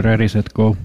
Ready, set, go.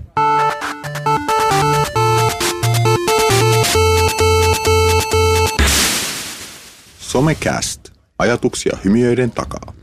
Somecast. Ajatuksia hymiöiden takaa.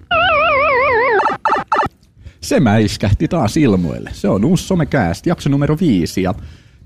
Se mäiskähti taas ilmoille. Se on uusi Somecast, jakso numero viisi. Ja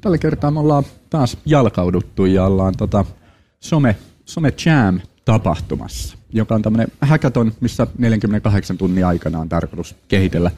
tällä kertaa me ollaan taas jalkauduttu ja ollaan tota Some, Some Jam tapahtumassa, joka on tämmöinen hackathon, missä 48 tunnin aikana on tarkoitus kehitellä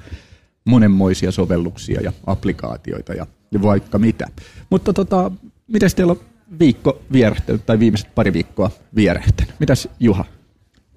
monenmoisia sovelluksia ja applikaatioita ja, ja vaikka mitä. Mutta tota, miten teillä on viikko vierähtänyt tai viimeiset pari viikkoa vierähtänyt? Mitäs Juha?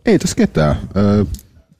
Ei tässä ketään.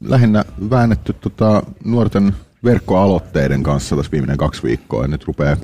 Lähinnä väännetty tota, nuorten verkkoaloitteiden kanssa tässä viimeinen kaksi viikkoa. Ja nyt rupeaa,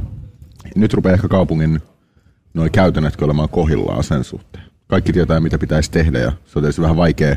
nyt rupeaa ehkä kaupungin noin käytännötkin olemaan kohillaan sen suhteen. Kaikki tietää, mitä pitäisi tehdä ja se on tietysti vähän vaikea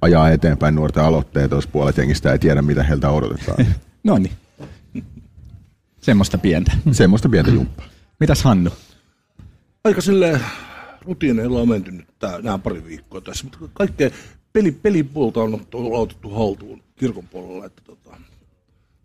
ajaa eteenpäin nuorten aloitteita, jos puolet jengistä ei tiedä, mitä heiltä odotetaan. No niin. Semmoista pientä. Semmoista pientä jumppaa. Mitäs Hannu? aika sille rutiineilla on menty nyt tää, nämä pari viikkoa tässä, mutta kaikkea peli, pelipuolta on otettu- haltuun kirkon puolella, että tota,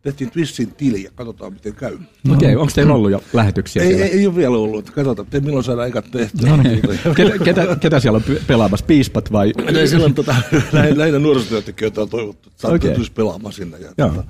tehtiin Twistin tili ja katsotaan miten käy. Okei, okay, onko teillä ollut jo lähetyksiä Ei, siellä? ei, ei ole vielä ollut, että katsotaan, että milloin saadaan ekat tehtyä. No niin. Ketä, ketä, ketä siellä on pelaamassa? Piispat vai? Ei silloin tota, lähinnä, nuorisotyöntekijöitä on toivottu, että okay. pelaamaan sinne. Ja, Joo. tota,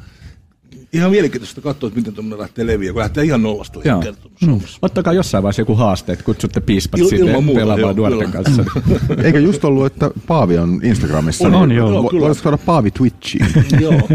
ihan mielenkiintoista katsoa, että miten tuommoinen lähtee leviä, kun lähtee ihan nollasta Joo. liikkeelle tuommoisessa Ottakaa jossain vaiheessa joku haaste, että kutsutte piispat Il- sinne muuta, pelaamaan joo, nuorten kyllä. kanssa. Eikö just ollut, että Paavi on Instagramissa? On, niin on, joo. vo- Kyllä. Voisitko saada Paavi Twitchiin? Joo.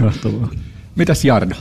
Mahtavaa. Mitäs Jarno?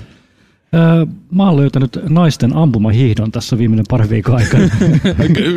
Öö, Mä oon löytänyt naisten ampumahiihdon tässä viimeinen pari viikon aikana.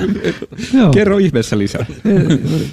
Kerro ihmeessä lisää.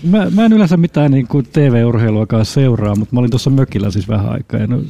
Mä, mä en yleensä mitään niin kuin TV-urheiluakaan seuraa, mutta mä olin tuossa mökillä siis vähän aikaa. Ja, no,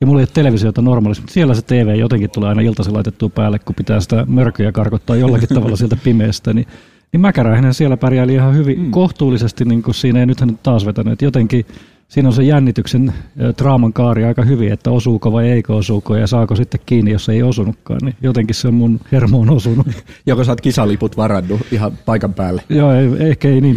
ja mulla ei ole televisiota normaalisti, mutta siellä se TV jotenkin tulee aina iltaisin laitettua päälle, kun pitää sitä mörköjä karkottaa jollakin tavalla sieltä pimeästä. Niin, niin Mäkäräinen siellä pärjäili ihan hyvin mm. kohtuullisesti, niin kuin siinä ei nyt taas vetänyt. Et jotenkin siinä on se jännityksen draaman kaari aika hyvin, että osuuko vai eikö osuuko ja saako sitten kiinni, jos ei osunutkaan. Niin jotenkin se on mun hermoon osunut. Joko sä oot kisaliput varannut ihan paikan päälle? Joo, ei, ehkä ei niin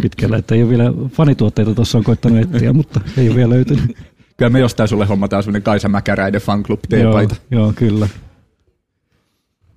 pitkälle, että ei ole vielä fanituotteita tuossa on koittanut etsiä, mutta ei ole vielä löytynyt. Kyllä me jostain sulle hommataan semmoinen Kaisa Mäkäräinen fanclub joo, teepaita. joo, kyllä.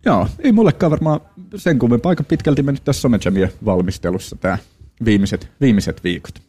Joo, ei mullekaan varmaan sen kummempaa aika pitkälti mennyt tässä Somejamien valmistelussa tämä viimeiset, viimeiset viikot.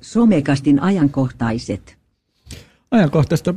Somekastin ajankohtaiset. ajankohtaista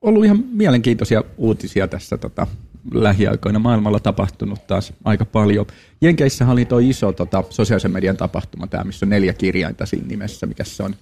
ollut ihan mielenkiintoisia uutisia tässä tota, lähiaikoina. Maailmalla tapahtunut taas aika paljon. Jenkeissähän oli tuo iso tota, sosiaalisen median tapahtuma, tämä, missä on neljä kirjainta siinä nimessä, mikä se on.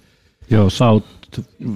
Joo, South,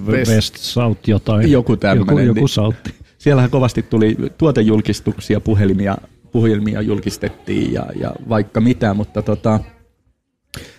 West. West, South jotain. Joku tämmönen, Joku, joku niin- South. Siellähän kovasti tuli tuotejulkistuksia, puhelimia, puhelimia julkistettiin ja, ja vaikka mitä, mutta tota,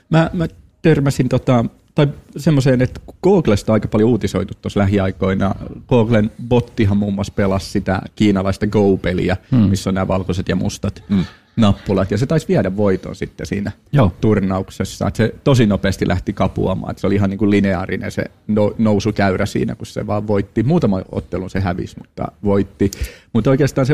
mä, mä törmäsin tota, tai semmoiseen, että Googlesta on aika paljon uutisoitu tuossa lähiaikoina. Googlen bottihan muun muassa pelasi sitä kiinalaista Go-peliä, hmm. missä on nämä valkoiset ja mustat hmm. Nappulat, ja se taisi viedä voiton sitten siinä Joo. turnauksessa. Et se tosi nopeasti lähti kapuamaan, että se oli ihan niin kuin lineaarinen se no, nousukäyrä siinä, kun se vaan voitti. Muutama ottelun se hävisi, mutta voitti. Mutta oikeastaan se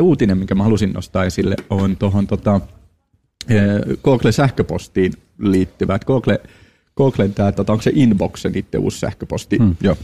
uutinen, minkä mä halusin nostaa esille, on tuohon tota, eh, Google sähköpostiin liittyvä. Et Google, Googlen tämä, tota, onko se Inbox se niiden uusi sähköposti? Hmm. Joo.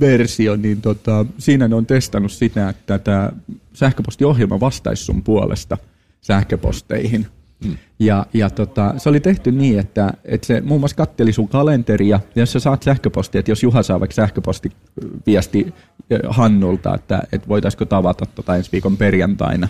versio, niin tota, siinä ne on testannut sitä, että tämä sähköpostiohjelma vastaisi sun puolesta sähköposteihin. Mm. Ja, ja tota, se oli tehty niin, että, että se muun muassa katteli sun kalenteria, ja jos sä saat sähköpostia, että jos Juha saa vaikka sähköpostiviesti eh, Hannulta, että, että voitaisiko tavata tota ensi viikon perjantaina,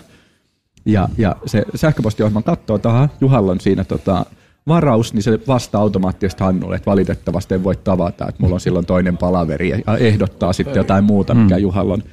ja, ja se sähköpostiohjelma katsoo, että aha, Juhalla on siinä tota, varaus, niin se vastaa automaattisesti Hannulle, että valitettavasti en voi tavata, että mulla on silloin toinen palaveri ja ehdottaa sitten jotain muuta, mikä Juhalla on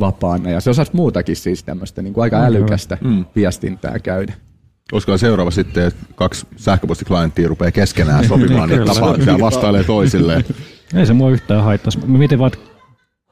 vapaana. Ja se osasi muutakin siis tämmöistä niin kuin aika älykästä viestintää käydä. Olisiko seuraava sitten, että kaksi sähköpostiklienttia rupeaa keskenään sopimaan niitä tapaamisia ja vastailee toisilleen. Ei se mua yhtään haittaisi. Mä mietin vaan, että-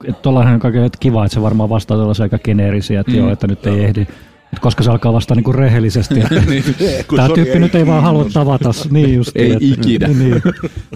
että tuollainen on kaiken kiva, että se varmaan vastaa tuollaisia aika geneerisiä, että mm. joo, että nyt ei ehdi. Että koska se alkaa vasta niinku rehellisesti. Että Kun Tämä tyyppi nyt ei vaan halua tavata. Niin just. Ei ikinä. Niin.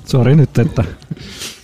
Sori nyt, että,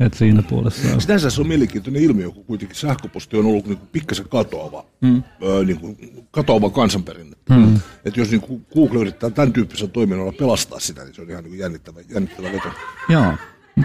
että siinä puolessa on. Sinänsä se on mielenkiintoinen ilmiö, kun kuitenkin sähköposti on ollut niin pikkasen katoava, mm. öö, niin kuin, katoava kansanperinne. Mm. Että jos niin kuin Google yrittää tämän tyyppisellä toiminnalla pelastaa sitä, niin se on ihan niin kuin jännittävä, jännittävä veto. Joo.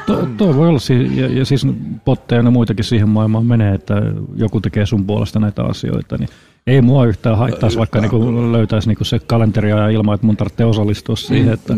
To, toi voi olla, si- ja, ja siis botteja ja muitakin siihen maailmaan menee, että joku tekee sun puolesta näitä asioita, niin ei mua yhtään haittaisi, vaikka niinku löytäisi niinku se kalenteria ja ilman, että mun tarvitsee osallistua siihen, että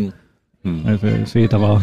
et siitä vaan.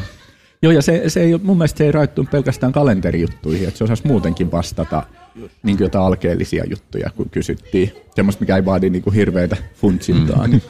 Joo, ja se, se ei, mun mielestä se ei rajoittu pelkästään kalenterijuttuihin, että se osasi muutenkin vastata niin jotain alkeellisia juttuja, kun kysyttiin. Semmoista, mikä ei vaadi niin kuin hirveitä funtsintaa. Mm.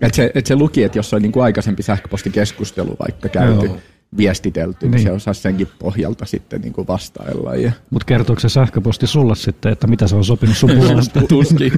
että se, et se luki, että jos on niin kuin aikaisempi sähköpostikeskustelu vaikka käyty, Joo. Viestitelty, niin, Niin. se osasi senkin pohjalta sitten niin kuin vastailla. Ja... Mutta kertooko se sähköposti sulle sitten, että mitä se on sopinut sun puolesta? Tuskin.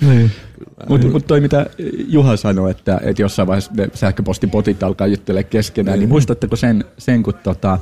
niin. Mutta mut toi mitä Juha sanoi, että, että jossain vaiheessa ne sähköpostipotit alkaa juttelemaan keskenään, niin muistatteko sen, sen kun tota,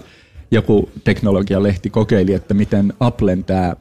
joku teknologialehti kokeili, että miten Applen tää,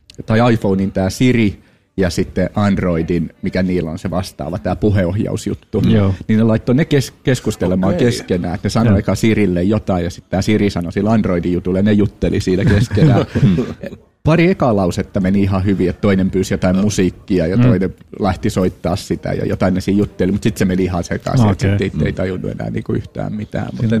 tai iPhonein tämä Siri ja sitten Androidin, mikä niillä on se vastaava, tämä puheohjausjuttu, Joo. niin ne laittoi ne kes- keskustelemaan Okei. keskenään, että ne sanoi Joo. eka Sirille jotain ja sitten tämä Siri sanoi sillä Androidin jutulle ja ne jutteli siinä keskenään. Pari ekaa lausetta meni ihan hyvin, että toinen pyysi jotain musiikkia ja toinen lähti soittaa sitä ja jotain ne siinä jutteli, mutta sitten se meni ihan sekaisin, että Okei. sitten ei tajunnut enää niinku yhtään mitään. Mutta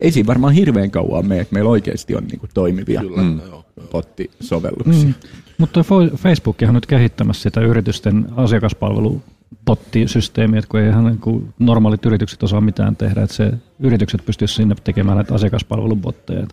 ei siinä varmaan hirveän kauan mene, että meillä oikeasti on niinku toimivia Kyllä, mm. joo. bottisovelluksia. Mm. Mutta Facebookhan on nyt kehittämässä sitä yritysten asiakaspalvelupottisysteemiä, että kun eihän niin kuin normaalit yritykset osaa mitään tehdä, että se yritykset pystyisivät sinne tekemään näitä asiakaspalvelubotteja.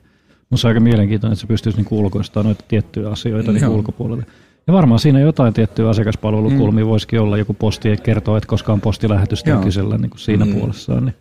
Minusta aika mielenkiintoinen, että se pystyisi niin ulkoistamaan noita tiettyjä asioita niin ulkopuolelle. Ja varmaan siinä jotain tiettyä asiakaspalvelukulmia mm. voisikin olla joku posti, että kertoo, että koska on postilähetystä ja kysellä niin kuin siinä mm. puolessaan. Niin.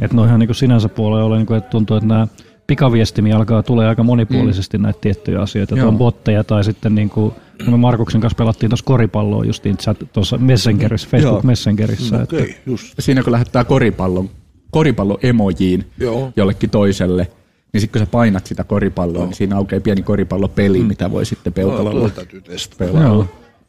Että noihan niin kuin sinänsä puolella ole, niin kuin, että tuntuu, että nämä pikaviestimiä alkaa tulee aika monipuolisesti mm. näitä tiettyjä asioita. Että Joo. on botteja tai sitten niin kuin, me Markuksen kanssa pelattiin tuossa koripalloa justiin chat- tuossa Messengerissä, Facebook Joo. Messengerissä. Että, Okei, just. Siinä kun lähettää koripallon, koripallon emojiin Joo. jollekin toiselle, niin sitten kun sä painat sitä koripalloa, niin siinä aukeaa pieni koripallopeli, mm. mitä voi sitten No, peukalolla täytyy testata. pelaa. Joo.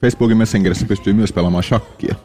Facebookin Messengerissä pystyy myös pelaamaan shakkia.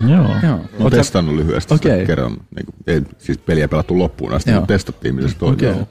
Joo. Joo. Mä oon Oot sä- testannut lyhyesti sitä Okei. kerran. Niin kuin, ei siis peliä pelattu loppuun asti, Joo. mutta testattiin, miten se toimii. Okei.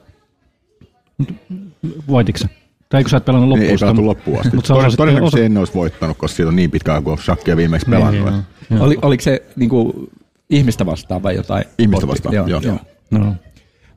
Voititko sä? Tai eikö sä et pelannut Niin, loppuun ei sitä, pelattu loppuun asti. mut sä Todennäköisesti osa- en olisi voittanut, koska siitä on niin pitkään, kun on shakkia viimeksi Niin, pelannut. joo. että Joo. Oli, oliko se niinku, ihmistä vastaan vai jotain? Ihmistä botti? vastaan, joo. joo. No.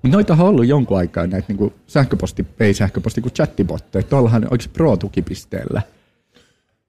Mutta noita on ollut jonkun aikaa näitä niinku sähköposti, ei sähköposti, kuin chattibotteja. Tuollahan, oliko se Pro-tukipisteellä?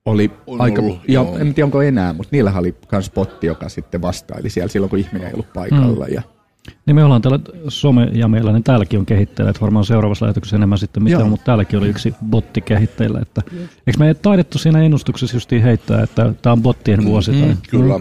Oli On aika, ollut, ja joo. en tiedä onko enää, mutta niillähän oli myös botti, joka sitten vastaili siellä silloin, kun ihminen ei ollut paikalla. Mm. Ja, Niin me ollaan täällä some ja meillä, niin täälläkin on kehitteillä, että varmaan seuraavassa lähetyksessä enemmän sitten mitä Joo. on, mutta täälläkin oli yksi botti kehitteillä. Että, eikö me ei taidettu siinä ennustuksessa justiin heittää, että tämä on bottien vuosi? Tai, Kyllä.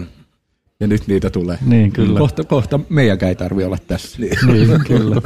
ja nyt niitä tulee. Niin, kyllä. Kohta, kohta meidänkään ei tarvitse olla tässä. Niin. Niin, kyllä.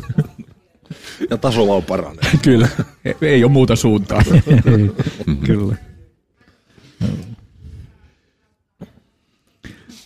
Ja tasolla on paranee. Kyllä, ei, ei ole muuta suuntaa. Ei, kyllä.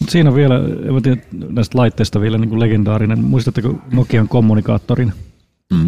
Mut siinä on vielä, en mä tiedä, näistä laitteista vielä niin kuin legendaarinen. Muistatteko Nokian kommunikaattorin?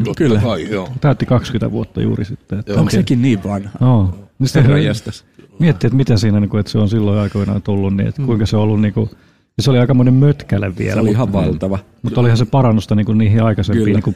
Totta Kyllä. Kai, joo. Täytti 20 vuotta juuri sitten. Että Onko sekin niin vanha? No, niin sitä Herran jästäs. miettii, että miten siinä, niin kuin, että se on silloin aikoinaan tullut, niin että kuinka se on ollut, niin kuin, ja se oli aikamoinen mötkäle vielä. Se oli mutta- ihan valtava. Mutta olihan se parannusta niin kuin niihin aikaisempiin niin kuin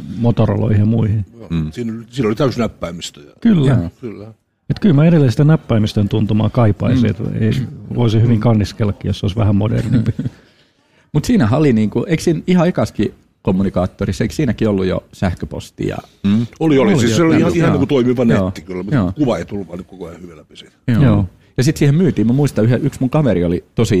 Motoroloihin ja muihin. Mm. Siinä, oli- siinä oli täysin näppäimistö. Ja, Kyllä. Joo. kyllä. Et kyllä mä edelleen sitä näppäimistön tuntumaa kaipaisin, mm. että ei, voisi hyvin kanniskellakin, jos se olisi vähän modernimpi. Mutta siinähän oli, niinku, eikö siinä ihan ekaskin kommunikaattorissa, eikö siinäkin ollut jo sähköposti? Ja, Mm. Oli, oli. Oli, siis se oli ihan, ihan niin toimiva Joo. netti kyllä, mutta Joo. kuva ei tullut vaan koko ajan hyvin läpi siitä. joo. Joo. ja sitten siihen myytiin, mä muistan, yksi mun kaveri oli tosi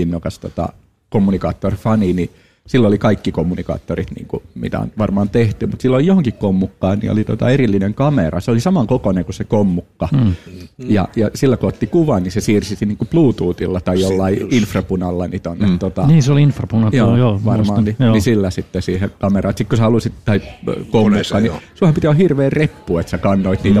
innokas tota, kommunikaattorifani, niin silloin oli kaikki kommunikaattorit, niin kuin, mitä on varmaan tehty, mutta silloin johonkin kommukkaan niin oli tota erillinen kamera. Se oli saman kokoinen kuin se kommukka. Mm. Ja, ja sillä kun otti kuvan, niin se siirsi niin kuin Bluetoothilla tai jollain infrapunalla niin tonne, mm. tota, niin se oli infrapunat, joo, Joo, varmaan. Niin, Joo. niin sillä sitten siihen kameraan. Sitten kun sä halusit, tai kommukka, Koneeseen, niin joo. suohan pitää olla hirveä reppu, että sä kannoit niitä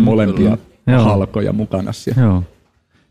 molempia Joo. halkoja mukana siellä. Joo.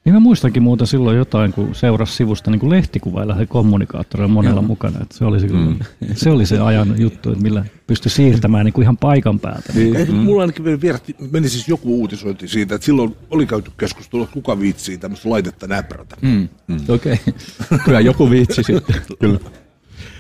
Niin mä muistankin muuten silloin jotain, kun seurasi sivusta niin kuin lehtikuvailla se kommunikaattorilla monella Joo. mukana. Että se, oli se, mm. se oli se ajan juttu, että millä pystyi siirtämään niin kuin ihan paikan päältä. Niin. Mm. Mulla ainakin vielä vierähti, meni siis joku uutisointi siitä, että silloin oli käyty keskustelua, että kuka viitsii tämmöistä laitetta näprätä. Mm. Mm. Okei. Okay. Kyllä joku viitsi sitten. Kyllä.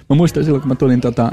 Mä muistan silloin, kun mä tulin, tota,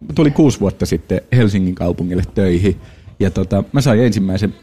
mä tulin kuusi vuotta sitten Helsingin kaupungille töihin. Ja tota, mä sain ensimmäisen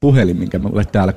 puhelin, minkä mulle täällä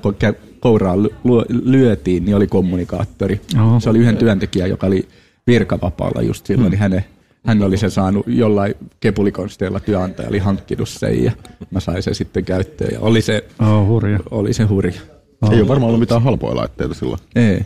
kouraan lyötiin, niin oli kommunikaattori. Oho. Se oli yhden työntekijän, joka oli virkavapaalla just silloin, mm. niin hänen hän oli sen saanut jollain kepulikonsteilla työnantaja oli hankkinut sen ja mä sain sen sitten käyttöön ja oli se, Oh, hurja. oli se hurja. Ei ole varmaan ollut mitään halpoja laitteita silloin. Ei.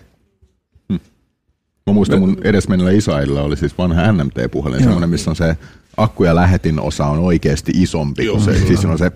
Mä muistan mun edesmenneellä isoäidillä oli siis vanha NMT-puhelin, semmoinen, missä on se akku- ja lähetin osa on oikeasti isompi kuin se. Siis on se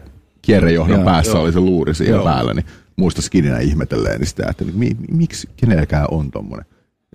kierrejohdon päässä joo. oli se luuri siinä Joo. päällä, niin muista skininä ihmetelleen niin sitä, että mi, mi- miksi kenelläkään on tommonen.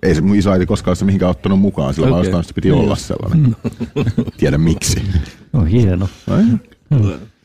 Ei se mun isoäiti koskaan se mihinkään ottanut mukaan, sillä okay. vaan se piti olla sellainen. Tiedä miksi. No hieno.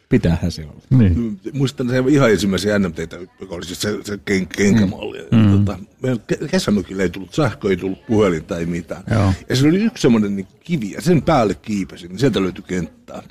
Pitäähän se olla. Niin. Muistan se ihan ensimmäisiä NMTtä, joka oli siis se, se ken, kenkämalli. Mm. Tota, meillä ke- kesämökillä ei tullut sähkö, ei tullut puhelinta, ei mitään. Joo. Ja siinä oli yksi semmoinen niin kivi, ja sen päälle kiipesin, niin sieltä löytyi kenttää.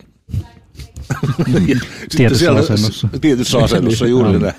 Tietyssä asennossa. Tietyssä asennossa, juuri näin.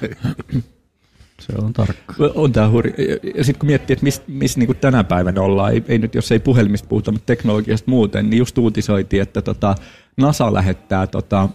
Se on tarkka. On tämä hurja. Ja, ja sitten kun miettii, että missä mis niinku tänä päivänä ollaan, ei, ei nyt jos ei puhelimista puhuta, mutta teknologiasta muuten, niin just uutisoitiin, että tota, NASA lähettää tota,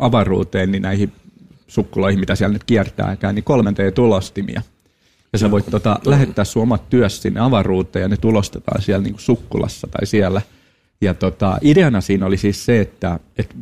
avaruuteen niin näihin sukkuloihin, mitä siellä nyt kiertääkään, niin 3D-tulostimia. Ja sä voit tota, lähettää sun omat työs sinne avaruuteen ja ne tulostetaan siellä niin sukkulassa tai siellä. Ja tota, ideana siinä oli siis se, että, että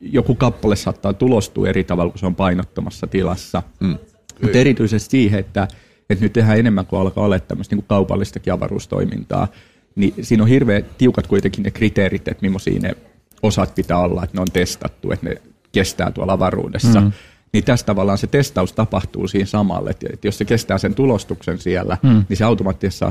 joku kappale saattaa tulostua eri tavalla, kun se on painottomassa tilassa. Mm. Mutta erityisesti siihen, että, että nyt tehdään enemmän kuin alkaa olla tämmöistä niin kaupallistakin avaruustoimintaa, niin siinä on hirveän tiukat kuitenkin ne kriteerit, että millaisia ne osat pitää olla, että ne on testattu, että ne kestää tuolla avaruudessa. Mm. Niin tässä tavallaan se testaus tapahtuu siinä samalle, että, jos se kestää sen tulostuksen siellä, mm. niin se automaattisesti saa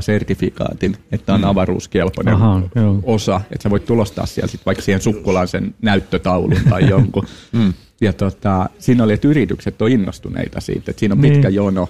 sertifikaatin, että on avaruuskelpoinen Aha, osa, että sä voit tulostaa siellä sit vaikka siihen sukkulaan sen näyttötaulun tai jonkun. mm. Ja tota, siinä oli, että yritykset on innostuneita siitä, että siinä on pitkä Niin. jono,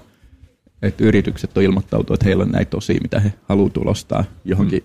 että yritykset on ilmoittautunut, että heillä on näitä osia, mitä he haluaa tulostaa johonkin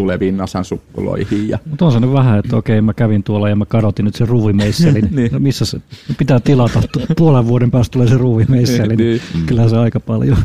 tuleviin Nasan sukkuloihin. Ja, Mutta on se nyt vähän, että okei, mä kävin tuolla ja mä kadotin nyt sen ruuvimeisselin. Niin. no missä se? Pitää tilata. Puolen vuoden päästä tulee se ruuvimeisseli. Niin. Niin. Kyllä se aika paljon.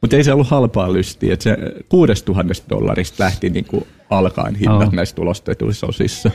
mutta ei se ollut halpaa lystiä, että se 6000 dollarista lähti niin kuin alkaen hinnat Joo. näissä tulostetuissa osissa.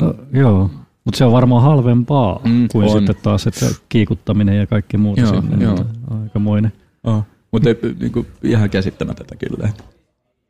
No, joo. Mutta se on varmaan halvempaa Mm, kuin on. sitten taas että kiikuttaminen ja kaikki muut Joo, sinne. joo. Aikamoinen. Oh. Mutta niin ihan käsittämätöntä kyllä.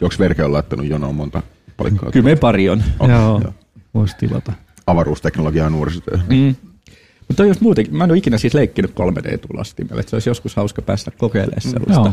Onko Verke on laittanut jonoon monta palikkaa? Kyllä me pari on. On, joo, joo. voisi tilata. Avaruusteknologiaa nuorisotyöhön. Mm. Mutta jos muutenkin, mä en ole ikinä siis leikkinyt 3D-tulostimella, että se olisi joskus hauska päästä kokeilemaan sellaista. Joo.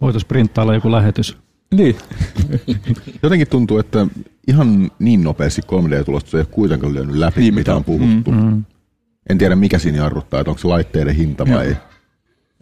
Voitaisiin printtailla joku lähetys. Niin. Jotenkin tuntuu, että ihan niin nopeasti 3D-tulostus ei ole kuitenkaan lyönyt läpi, Niin, mitä on puhuttu. Mm. En tiedä, mikä siinä jarruttaa, että onko se laitteiden hinta vai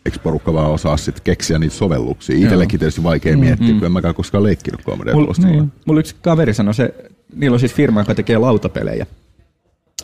eikö porukka vaan osaa sitten keksiä niitä sovelluksia. Itsellekin tietysti vaikea miettiä, kun en mäkään koskaan leikkinyt 3D-tulostimella. niin. Mulla yksi kaveri sanoi, se, niillä on siis firma, joka tekee lautapelejä.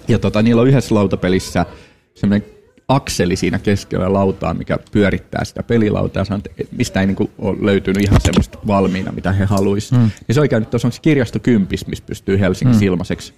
Ja tota, niillä on yhdessä lautapelissä semmoinen akseli siinä keskellä lautaa, mikä pyörittää sitä pelilautaa. Että mistä ei niinku ole löytynyt ihan semmoista valmiina, mitä he haluaisivat. Mm. Ja se oli käynyt tuossa onko se kirjasto Kympis, missä pystyy Helsingissä mm. ilmaiseksi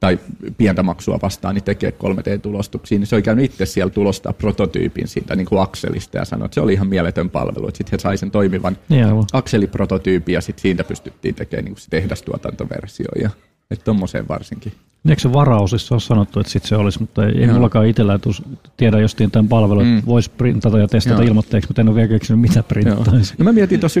tai pientä maksua vastaan, niin tekee 3D-tulostuksia, niin se oli käynyt itse siellä tulostaa prototyypin siitä niin kuin akselista ja sanoi, että se oli ihan mieletön palvelu, että sitten he sai sen toimivan Niin aivan. akseliprototyypin ja sitten siitä pystyttiin tekemään niin kuin se tehdastuotantoversio ja että tommoseen varsinkin. Niin Eikö se varaosissa ole sanottu, että sit se olisi, mutta ei, ei mullakaan itsellä tus, tiedä jostain tämän palvelun, Mm. että voisi printata ja testata Joo. ilmoitteeksi, mutta en ole vielä keksinyt mitä printtaisi. No mä mietin tuossa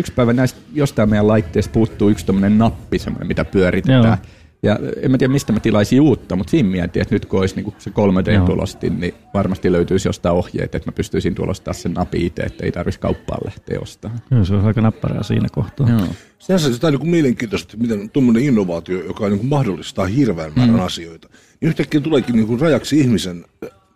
yksi päivä näistä, jostain meidän laitteesta puuttuu yksi tämmöinen nappi, semmoinen, mitä pyöritetään. Joo. Ja en mä tiedä, mistä mä tilaisin uutta, mutta siinä mietin, että nyt kun olisi niin se 3D-tulostin, niin varmasti löytyisi jostain ohjeet, että mä pystyisin tulostamaan sen napin itse, että ei tarvitsisi kauppaan lähteä ostamaan. Kyllä se on aika näppärää siinä kohtaa. Joo. Sehän on niin mielenkiintoista, miten tuommoinen innovaatio, joka niin kuin mahdollistaa hirveän määrän mm. asioita, niin yhtäkkiä tuleekin niin kuin rajaksi ihmisen äh,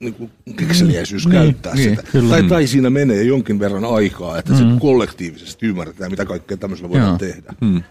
niin kuin kekseliäisyys Niin, käyttää niin, sitä. kyllä. Tai, tai siinä menee jonkin verran aikaa, että mm. se kollektiivisesti ymmärretään, mitä kaikkea tämmöisellä voidaan Joo. tehdä. Mm.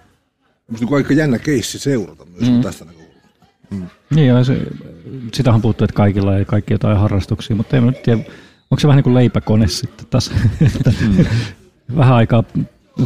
Musta niin aika jännä keissi seurata myös mm. tästä näkökulmasta. Niin, ja se, sitähän puuttuu, että kaikilla ei kaikki jotain harrastuksia, mutta en nyt tiedä, onko se vähän niin kuin leipäkone sitten tässä, että vähän aikaa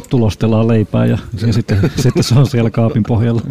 tulostellaan leipää ja, ja sitten, sitten se on siellä kaapin pohjalla.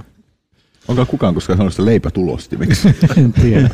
Onko kukaan koskaan sanonut sitä leipätulostimiksi? En tiedä.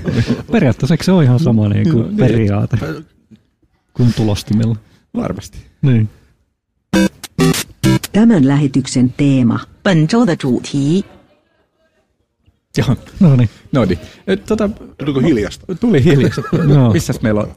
Periaatteessa eikö se ole ihan sama niin kuin periaate kuin tulostimella? Varmasti. Niin Tämän lähetyksen teema. 本周的主题 Joo. No niin, No niin. Et, Tota, Tuliko hiljasta? tuli hiljaksi. Joo. Missäs meillä on?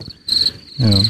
joo.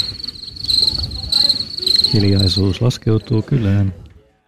Hiljaisuus laskeutuu kylään.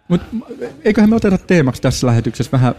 Mut eiköhän me oteta teemaksi tässä lähetyksessä vähän,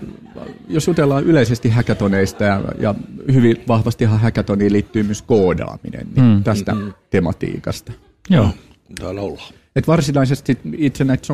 jos jutellaan yleisesti häkätoneista ja, ja hyvin vahvastihan häkätoniin liittyy myös koodaaminen, niin mm. tästä mm. tematiikasta. Joo. Täällä ollaan. Et varsinaisesti itse näitä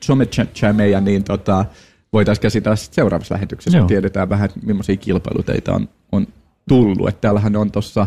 somechameja, niin tota, voitaisiin käsitellä sit seuraavassa lähetyksessä, Joo. kun tiedetään vähän, että millaisia kilpailuteita on, on tullut. Et täällähän on tuossa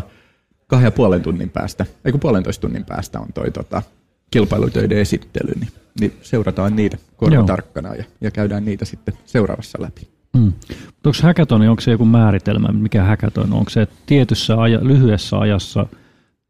kahden ja puolen tunnin päästä, ei kun puolentoista tunnin päästä on toi tota, kilpailutöiden esittely, niin, niin seurataan niitä korva Joo. tarkkana ja, ja käydään niitä sitten seuraavassa läpi. Mm. Onko häkätoni, onko se joku määritelmä, mikä häkäton on? Onko se että tietyssä aja, lyhyessä ajassa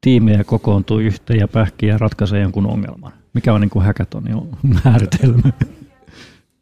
tiimejä kokoontuu yhteen ja pähkiä ja ratkaisee jonkun ongelman? Mikä on niin kuin häkätonin määritelmä?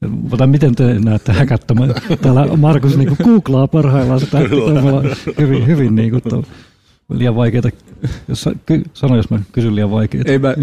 Mutta miten te näette häkättömän? Täällä Markus niin googlaa parhaillaan sitä hyvin, hyvin niin kuin tuo, liian vaikeita. Jos, sano, jos mä kysyn liian vaikeita. Ei mä äh,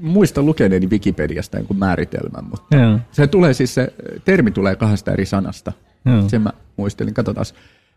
muista lukeneeni Wikipediasta jonkun määritelmän, mutta Joo, se tulee siis, se termi tulee kahdesta eri sanasta. joo, Sen mä muistelin, katsotaan.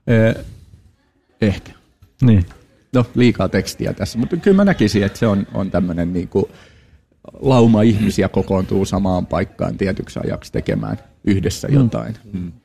Eh, ehkä. niin. No, liikaa tekstiä tässä, mutta kyllä mä näkisin, että se on, on tämmöinen niin kuin lauma ihmisiä kokoontuu samaan paikkaan tietyksi ajaksi tekemään yhdessä jotain.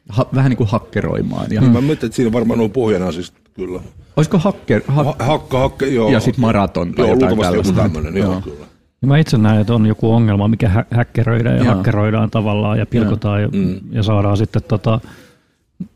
Ha, vähän niin kuin hakkeroimaan. Ja, Mä mietin, että siinä varmaan on pohjana siis kyllä. Olisiko hacker, ha, Ha- hakka, hakka, joo. ja sitten maraton tai Joo, jotain luultavasti joku tällaista. tämmöinen, joo, Joo. kyllä. Ja mä itse näen, että on joku ongelma, mikä hä- häkkeröidään ja Joo. hakkeroidaan tavallaan ja pilkotaan ja, ja saadaan sitten tota,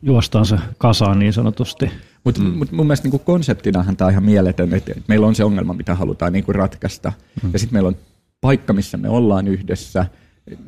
juostaan se kasaan niin sanotusti. Mutta mm. mut mun mielestä niinku konseptinahan tämä on ihan mieletön, että et meillä on se ongelma, mitä halutaan niinku ratkaista. Mm. Ja sitten meillä on paikka, missä me ollaan yhdessä.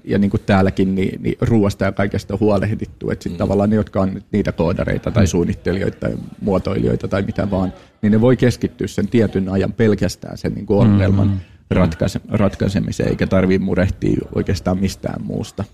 Ja niin kuin täälläkin, niin, niin ruoasta ja kaikesta on huolehdittu. Että sitten mm. tavallaan ne, jotka on niitä koodareita tai suunnittelijoita tai muotoilijoita tai mitä vaan, niin ne voi keskittyä sen tietyn ajan pelkästään sen niin kuin ongelman mm. ratkaise, ratkaisemiseen, eikä tarvitse murehtia oikeastaan mistään muusta.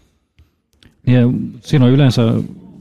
Ja siinä on yleensä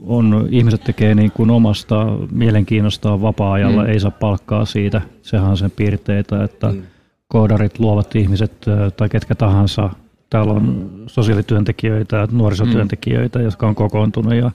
on, ihmiset tekee niin kuin omasta mielenkiinnostaan vapaa-ajalla, mm. ei saa palkkaa siitä. Sehän on sen piirteitä, että mm. Koodarit, luovat ihmiset tai ketkä tahansa. Täällä on sosiaalityöntekijöitä, nuorisotyöntekijöitä, jotka on kokoontunut ja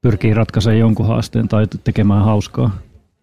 pyrkii ratkaisemaan jonkun haasteen tai tekemään hauskaa,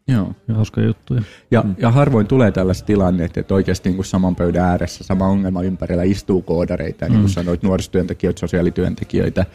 Joo. hauskaa juttuja. Ja, mm. ja harvoin tulee tällaiset tilanteet, että oikeasti niin kuin saman pöydän ääressä, sama ongelma ympärillä istuu koodareita, mm. niin kuin sanoit, nuorisotyöntekijöitä, sosiaalityöntekijöitä,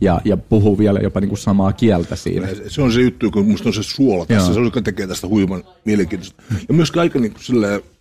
ja, ja puhuu vielä jopa niin kuin samaa kieltä siinä. Se on se juttu, kun musta on se suola tässä. Joo. Se on se, joka tekee tästä huiman mielenkiintoista. Ja myöskin aika niin kuin silleen, mm,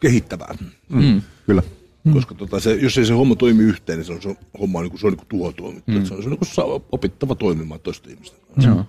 kehittävää. Mm. Kyllä. Mm. Koska tota, se, jos ei se homma toimi yhteen, niin se on, se homma on, niin kuin, se on niin kuin. Mm. Se on, se on niin kuin saa- opittava toimimaan toisten ihmisten kanssa. Joo.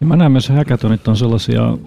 Ja mä näen myös hackathonit on sellaisia,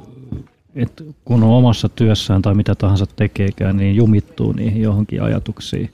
että kun on omassa työssään tai mitä tahansa tekeekään, niin jumittuu niihin johonkin ajatuksiin.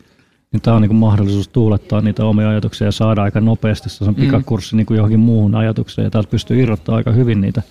Niin tämä on niin kuin mahdollisuus tuulettaa niitä omia ajatuksia ja saada aika nopeasti sen pikakurssi niin kuin johonkin muuhun ajatukseen. Ja täältä pystyy irrottaa aika hyvin niitä,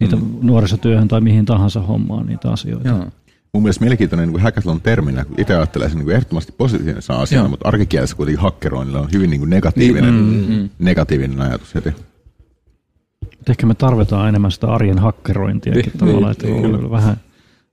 niitä mm. nuorisotyöhön tai mihin tahansa hommaan niitä asioita. Joo. Mun mielestä mielenkiintoinen niin hackathon terminä, kun itse ajattelee sen niin kuin ehdottomasti positiivisena asiana, Joo. mutta arkikielessä kuitenkin hakkeroinnilla on hyvin niin kuin negatiivinen, Niin, mm, negatiivinen ajatus heti. Et Ehkä me tarvitaan enemmän sitä arjen hakkerointiakin Niin, tavallaan, että niin, vähän,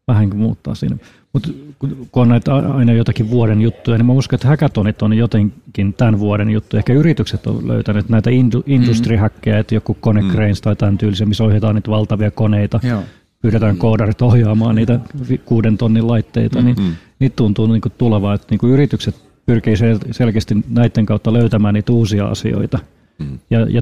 vähän muuttaa siinä. Mutta kun on näitä aina jotakin vuoden juttuja, niin mä uskon, että hackathonit on jotenkin tämän vuoden juttu. Ehkä yritykset on löytänyt näitä indu- industrihäkkejä, että joku Connect mm. Tai tämän tyylisiä, missä ohjataan niitä valtavia koneita. Joo. Pyydetään koodarit ohjaamaan niitä kuuden tonnin laitteita, niin niitä tuntuu niin kuin tulevaa, että niin kuin yritykset pyrkii sel- selkeästi näiden kautta löytämään niitä uusia asioita. Mm. Ja, ja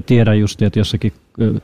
tiedän just, että jossakin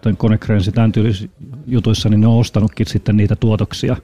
tämän Connect tämän tyylisissä jutuissa, niin ne on ostanutkin sitten niitä tuotoksia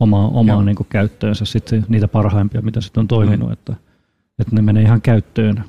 omaa, omaan niin kuin käyttöönsä, sitten niitä parhaimpia, mitä sitten on toiminut, mm. että, että ne menee ihan käyttöön.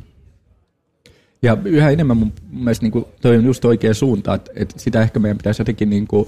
Ja yhä enemmän mun mielestä niin kuin, toi on just oikea suunta, että, että sitä ehkä meidän pitäisi jotenkin niin kuin,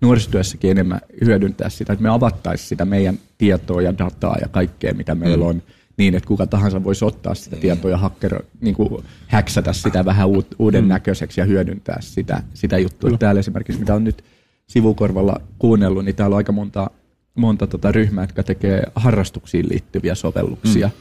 nuorisotyössäkin enemmän hyödyntää sitä, että me avattaisiin sitä meidän tietoa ja dataa ja kaikkea, mitä meillä on, niin että kuka tahansa voisi ottaa sitä tietoa ja hacker, niin kuin, häksätä sitä vähän uut, uuden näköiseksi ja hyödyntää sitä, sitä juttua. Kyllä. Täällä esimerkiksi, mitä on nyt sivukorvalla kuunnellut, niin täällä on aika monta, monta tota ryhmää, jotka tekee harrastuksiin liittyviä sovelluksia. Mm.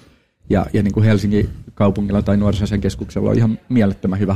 Ja, ja niin kuin Helsingin kaupungilla tai nuorisoasian keskuksella on ihan mielettömän hyvä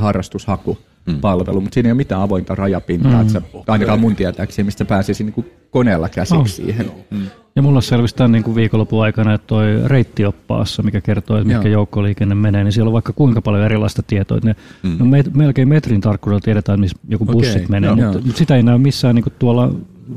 harrastushakupalvelu, mutta siinä ei ole mitään avointa rajapintaa, mm. että ainakaan mun tietääkseni, mistä pääsisi niin kuin koneella käsiksi Oh. siihen. Mm. Ja mulla selvisi tämän niin kuin viikonlopun aikana, että toi reittioppaassa, mikä kertoo, että mikä joukkoliikenne menee, niin siellä on vaikka kuinka paljon erilaista tietoa. Ne, mm. no me, melkein metrin tarkkuudella tiedetään, missä joku bussit menee, joo. mutta, Joo. sitä ei näy missään niin kuin tuolla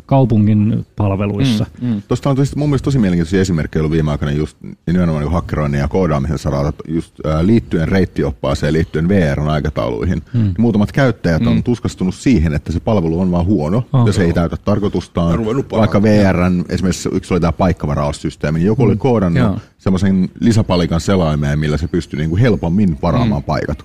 kaupungin palveluissa. Mm, mm. Tuosta on tosi, mun mielestä tosi mielenkiintoisia esimerkkejä ollut viime aikoina just nimenomaan niin hakkeroinnin ja koodaamisen saralta just ää, liittyen reittioppaaseen, liittyen VR-aikatauluihin. Mm. Muutamat käyttäjät on tuskastunut siihen, että se palvelu on vaan huono Oh. ja se ei täytä tarkoitustaan. Vaikka. VRn, esimerkiksi yksi oli tämä paikkavaraussysteemi, niin joku oli koodannut Joo. semmoisen lisäpalikan selaimeen, millä se pystyi niinku helpommin varaamaan mm. paikat.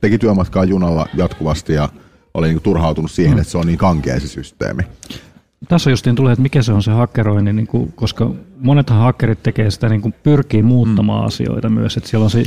Teki työmatkaa junalla jatkuvasti ja oli niinku turhautunut siihen, mm. että se on niin kankea se systeemi. Tässä justiin tulee, että mikä se on se hakkeroinnin, niin kuin, koska monethan hakkerit tekee sitä, niin kuin pyrkii muuttamaan mm. asioita myös, että siellä on se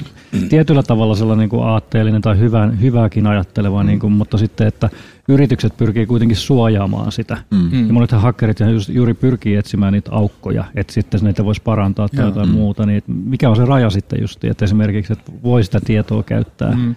tietyllä tavalla sellainen niin kuin aatteellinen tai hyvän, hyvääkin ajatteleva, mm. niin kuin, mutta sitten, että yritykset pyrkii kuitenkin suojaamaan sitä. Mm. Ja monethan hakkerit just, juuri pyrkii etsimään niitä aukkoja, että sitten niitä voisi parantaa tai Joo. jotain muuta, niin mikä on se raja sitten just, että esimerkiksi, että voi sitä tietoa käyttää mm.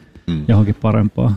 johonkin parempaa.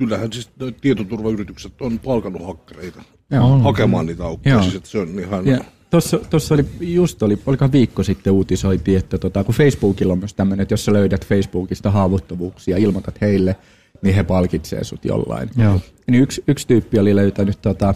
Ja kyllähän siis tietoturvayritykset on palkannut hakkereita Joo. hakemaan niitä aukkoja. Joo. Siis, että se on ihan... Ja tuossa, tuossa oli, just oli, olikohan viikko sitten uutisoitiin, että tota, kun Facebookilla on myös tämmöinen, että jos sä löydät Facebookista haavoittuvuuksia ja ilmoitat heille, niin he palkitsee sut jollain. Joo. Niin yksi, yksi tyyppi oli löytänyt, tota,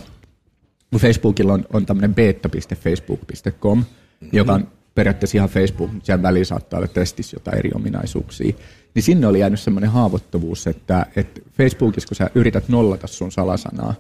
kun Facebookilla on, on tämmöinen beta.facebook.com, mm-hmm. joka on periaatteessa ihan Facebook, mutta siellä väliin saattaa olla testissä jotain eri ominaisuuksia. Niin sinne oli jäänyt semmoinen haavoittuvuus, että, että Facebookissa, kun sä yrität nollata sun salasanaa,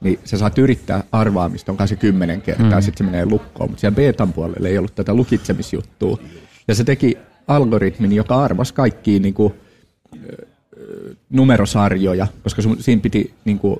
niin sä saat yrittää arvaamista, onkaan se kymmenen kertaa, mm. sitten se menee lukkoon, mutta siellä betan puolella ei ollut tätä lukitsemisjuttua. Ja se teki algoritmin, joka arvasi kaikkia niin kuin, numerosarjoja, koska sun, siinä piti, niin kuin,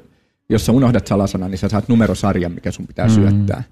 jos sä unohdat salasanan, niin sä saat numerosarjan, mikä sun pitää mm. syöttää.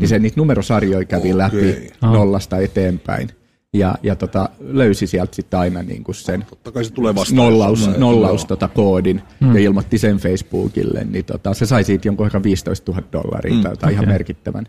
Niin se niitä numerosarjoja kävi läpi Okei. nollasta eteenpäin. Ja, ja tota, löysi sieltä sitten aina niin kuin sen Totta kai se tulee vastaan. nollaus, Joo. nollaus tota koodin mm. ja ilmoitti sen Facebookille, niin tota, se sai siitä jonkun ehkä 15 000 dollaria mm, tai jotain ihan merkittävän.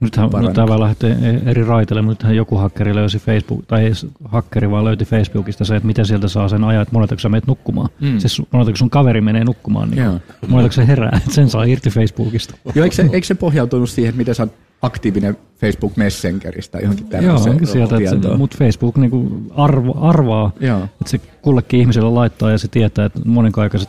Nythän, tämä lähtee eri raiteille, mutta nythän joku hakkeri löysi Facebook, tai ei hakkeri vaan löyti Facebookista se, että miten sieltä saa sen ajaa, että monetako sä menet nukkumaan. Mm. Siis monetako sun kaveri menee nukkumaan, niin Joo. monetako se herää, että sen saa irti Facebookista. Joo, eikö se, eikö se pohjautunut siihen, että miten sä oot aktiivinen Facebook Messengeristä johonkin Joo, tämmöiseen onkin sieltä, että se, mutta Facebook niinku arvo, arvaa, Joo. että se kullekin ihmiselle laittaa ja se tietää, että monenko se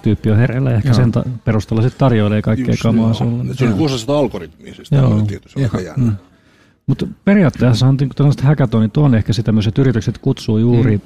tyyppi on hereillä ja ehkä Joo. sen ta- perusteella sitten tarjoilee kaikkea Just kamaa joo. sulle. Se on niin osa sitä algoritmia, siis Joo. se on aika jännä. Mutta periaatteessa on tällaiset hackathonit on ehkä sitä myös, että yritykset kutsuu juuri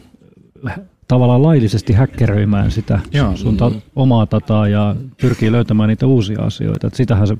mm. tavallaan laillisesti häkkeröimään sitä Joo. sun ta- omaa dataa ja pyrkii löytämään niitä uusia asioita. Et sitähän se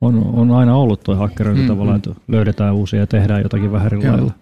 on, on aina ollut tuo hakkerointi mm, tavallaan, että löydetään uusia ja tehdään jotakin vähän eri lailla.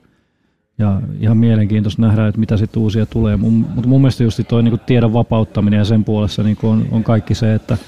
Ja ihan mielenkiintoista nähdä, että mitä sitten uusia tulee. Mun, mutta mun mielestä just tuo niin tiedon vapauttaminen ja sen puolessa niin on, on kaikki se, että,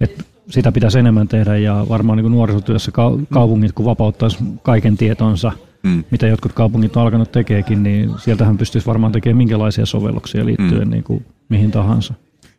että sitä pitäisi enemmän tehdä ja varmaan niin nuorisotyössä kau- kaupungit, kun vapauttaisi kaiken tietonsa, mm. mitä jotkut kaupungit on alkanut tekeekin, niin sieltähän pystyisi varmaan tekemään minkälaisia sovelluksia liittyen mm. niin kuin mihin tahansa.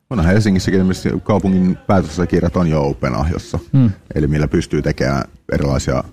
Onhan Helsingissäkin esimerkiksi kaupungin päätösasiakirjat on jo OpenAhjossa, mm. eli millä pystyy tekemään erilaisia,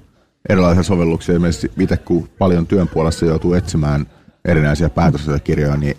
erilaisia sovelluksia. Esimerkiksi itse kun paljon työn puolessa joutuu etsimään erinäisiä päätösasiakirjoja, niin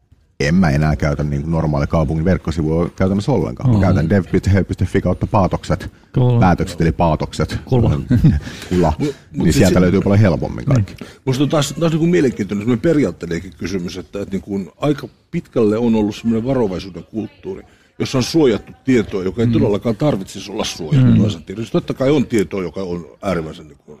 en mä enää käytä niin kuin normaali kaupungin verkkosivua käytännössä ollenkaan. Mä käytän dev.he.fi kautta paatokset, Kyllä. päätökset eli paatokset. Kula. mut niin siis sieltä se- löytyy paljon helpommin kaikki. Musta on taas, taas niin kuin mielenkiintoinen semmoinen periaatteellinenkin kysymys, että, että niin kuin aika pitkälle on ollut semmoinen varovaisuuden kulttuuri, jossa on suojattu tietoa, joka ei mm. todellakaan tarvitsisi olla suojattu. Mm. Siis totta kai on tietoa, joka on äärimmäisen niin kuin,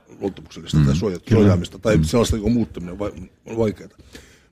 luottamuksellista mm. tai suojattu, suojaamista, tai mm. sellaista, joka muuttaminen vai, on vaikeaa.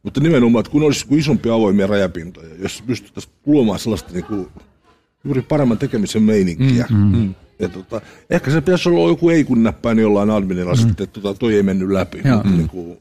Mutta nimenomaan, että kun olisi kuin isompia avoimia rajapintoja, jos pystyttäisiin luomaan sellaista niin kuin, juuri paremman tekemisen meininkiä, mm. Ja tota, ehkä se pitäisi olla joku ei kun näppäin jollain adminilla mm. sitten, että tota, toi ei mennyt läpi. Joo. Mutta niin kuin,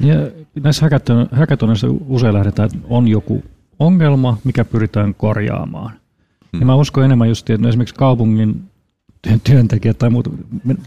Ja näissä hackathoneissa usein lähdetään, että on joku ongelma, mikä pyritään korjaamaan. Mm. Ja mä uskon enemmän just, että esimerkiksi kaupungin työntekijät tai muut,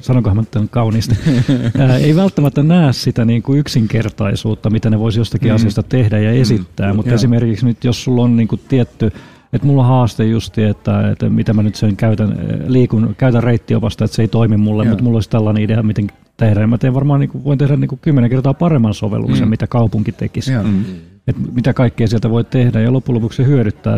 sanonkohan mä tämän kauniisti, ää, ei välttämättä näe sitä niin kuin yksinkertaisuutta, mitä ne voisi jostakin mm. asiasta tehdä ja esittää, mm. mutta Joo. esimerkiksi nyt jos sulla on niin kuin tietty, että mulla on haaste justi, että, että mitä mä nyt sen käytän, liikun, käytän reittiopasta, että se ei toimi mulle, Joo. mutta mulla olisi tällainen idea, miten tehdä. Ja mä teen varmaan, niin kuin, voin tehdä niin kuin kymmenen kertaa paremman sovelluksen, mm. mitä kaupunki tekisi. Joo. Mm. Et mitä kaikkea sieltä voi tehdä ja loppujen lopuksi se hyödyttää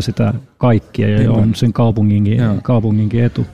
sitä kaikkia ja on sen kaupunginkin, Joo. kaupunginkin etu.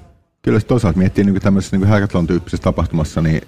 Kyllä se toisaalta miettii niin tämmöisessä niin hackathon-tyyppisessä tapahtumassa, niin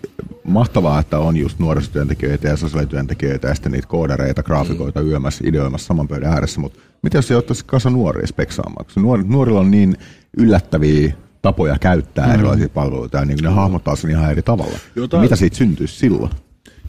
mahtavaa, että on just nuorisotyöntekijöitä ja sosiaalityöntekijöitä ja sitten niitä koodareita, graafikoita mm. yömässä, ideoimassa saman pöydän ääressä, mutta mitä jos se ottaisi kasa nuoria speksaamaan? Koska nuor, nuorilla on niin yllättäviä tapoja käyttää mm. erilaisia palveluita ja niin ne hahmottaa sen ihan eri tavalla. Jotain- Mitä siitä syntyisi silloin?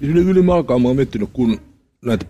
Yli, yli alkaa mä oon miettinyt, kun näitä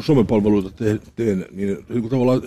somepalveluita teen, teen niin, niin tavallaan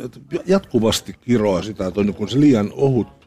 jatkuvasti kiroa sitä, että on niin se liian ohut,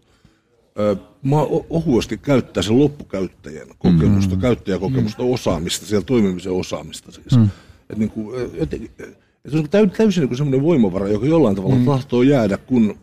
mä o- ohuesti käyttää sen loppukäyttäjän kokemusta, mm. käyttäjäkokemusta, mm. osaamista, siellä toimimisen osaamista siis. Mm. Että niin kuin, jotenkin, että se on täy- täysin niin semmoinen voimavara, joka jollain tavalla mm. tahtoo jäädä, kun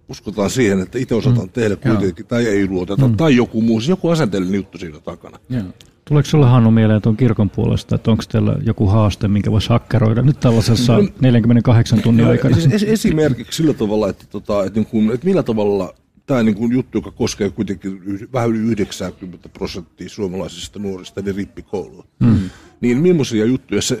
uskotaan siihen, että itse osataan mm. tehdä kuitenkin, tai ei luoteta, mm. tai joku muu, siis joku asenteellinen juttu siinä takana. Joo. Tuleeko sinulle Hannu mieleen tuon kirkon puolesta, että onko teillä joku haaste, minkä voisi hakkeroida nyt tällaisessa 48 tunnin Joo, aikana? Siis es, esimerkiksi sillä tavalla, että, tota, että, niin kuin, että millä tavalla tämä niin kuin juttu, joka koskee kuitenkin vähän yli 90 prosenttia suomalaisista nuorista, eli rippikoulua, mm. niin millaisia juttuja, se,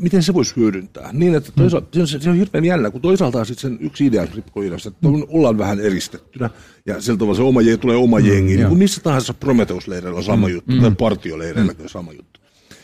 miten se voisi hyödyntää? Niin, että toisaalta, se, on, se on hirveän jännä, kun toisaalta on sitten sen yksi idea rippikoulussa, että on, ollaan vähän eristettynä, ja sillä tavalla se oma, je- tulee oma jengi, niin kuin missä tahansa Prometheus-leireillä on sama juttu, tai partioleireillä on sama juttu.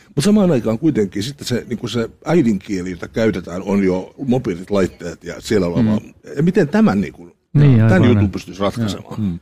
Mutta samaan aikaan kuitenkin sitten se, niin se äidinkieli, jota käytetään, on jo mobiilit laitteet ja siellä oleva. Mm. Ja miten tämän, niin kuin, Niin, tämän aivan. jutun pystyisi ratkaisemaan? Mm.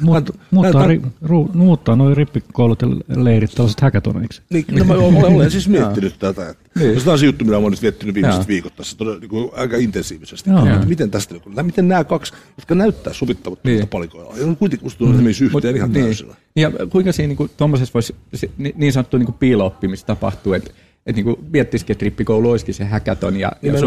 Muut, muuttaa, ri, ru, muuttaa noin rippikoulut ja leirit tällaiset häkätoneiksi. Niin, no, mä olen, olen siis miettinyt tätä. Että, Niin. niin. Tämä on se juttu, mitä olen nyt miettinyt viimeiset viikot tässä todella, niin kuin, aika intensiivisesti. Joo. Että miten, tästä, niin kuin, miten nämä kaksi, jotka näyttää sovittavat Niin. niin. palikoilla, ja on kuitenkin että ne yhteen ihan niin. täysillä. Ja kuinka siinä niin tuommoisessa voisi se, ni- niin sanottu niin piilo-oppimista tapahtuu, että että niin miettisikin, että rippikoulu olisikin se häkäton ja, ja se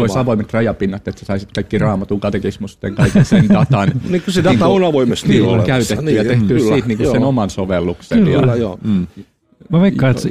olisi avoimet rajapinnat, että sä saisit kaikki raamatun katekismusten, kaiken sen datan. Niin kuin se data on avoimesti niin, olemassa. käytetty Niin, ja tehty kyllä, siitä niin kuin sen oman sovelluksen. Kyllä. Ja, joo. Mm. Mä veikkaan, että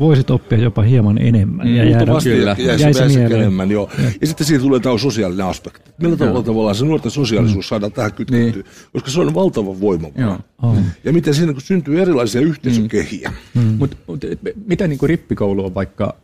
voisit oppia jopa hieman enemmän ja jäädä, Kyllä. jäisi, jäisi jäisi mieleen. enemmän, joo. Ja sitten siitä tulee tämä sosiaalinen aspekti. Millä tavalla tavallaan se nuorten sosiaalisuus saadaan tähän kytkettyä, Niin. koska se on valtava voimavara. Joo. On. Ja miten siinä kun syntyy erilaisia yhteisökehiä. Mm. Mutta mut, et mitä niin kuin rippikoulu on vaikka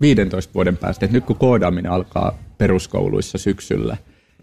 15 vuoden päästä, että nyt kun koodaaminen alkaa peruskouluissa syksyllä,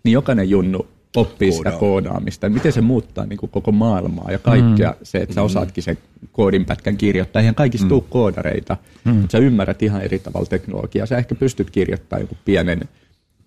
niin jokainen junnu oppii sitä Koodaa. koodaamista. Miten se muuttaa niin kuin koko maailmaa ja kaikkea mm. se, että sä osaatkin sen koodinpätkän kirjoittaa. Eihän kaikista mm. tule koodareita, mm. mutta sä ymmärrät ihan eri tavalla teknologiaa. Sä ehkä pystyt kirjoittamaan joku pienen,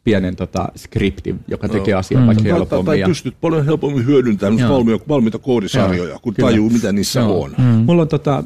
pienen tota, skriptin, joka tekee asiaa mm. vaikka Tai, tai, helpommin. tai ja- pystyt paljon helpommin hyödyntämään Joo. valmiita, valmiita koodisarjoja, kun Kyllä. tajuu, mitä niissä Joo. on. Mm. Mulla on tota,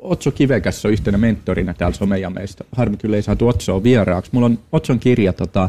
Otso Kivekäs on yhtenä mentorina täällä somejameista. Harmi kyllä ei saatu Otsoa vieraaksi. Mulla on Otson kirja, tota,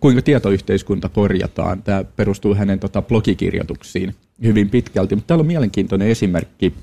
kuinka tietoyhteiskunta korjataan. Tämä perustuu hänen tota, blogikirjoituksiin hyvin pitkälti. Mutta täällä on mielenkiintoinen esimerkki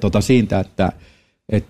tota, siitä, että et,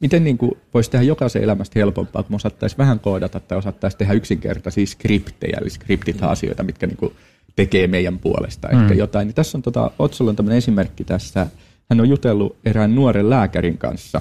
miten niin kuin, voisi tehdä jokaisen elämästä helpompaa, kun osattaisiin vähän koodata tai osattaisiin tehdä yksinkertaisia skriptejä. Eli skriptit asioita, mitkä niin kuin, tekee meidän puolesta ehkä jotain. Niin tässä on tota, Otsolla on tämmöinen esimerkki tässä. Hän on jutellut erään nuoren lääkärin kanssa.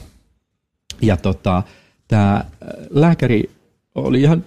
Ja tota, tämä lääkäri oli ihan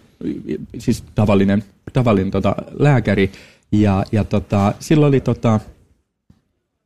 siis tavallinen, tavallinen tota, lääkäri. Ja, ja tota, sillä oli tota,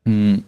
mm,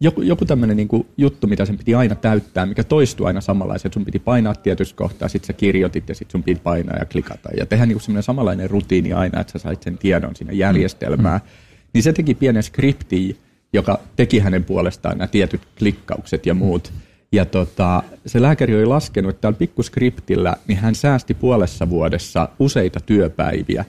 joku, joku tämmöinen niinku juttu, mitä sen piti aina täyttää, mikä toistui aina samanlaisen. Sun piti painaa tietyssä kohtaa, sitten sä kirjoitit ja sitten sun piti painaa ja klikata. Ja tehdä niinku semmoinen samanlainen rutiini aina, että sä sait sen tiedon sinne järjestelmään. Mm. Niin se teki pienen skriptin, joka teki hänen puolestaan nämä tietyt klikkaukset ja muut. Ja tota, se lääkäri oli laskenut, että tällä pikkuskriptillä niin hän säästi puolessa vuodessa useita työpäiviä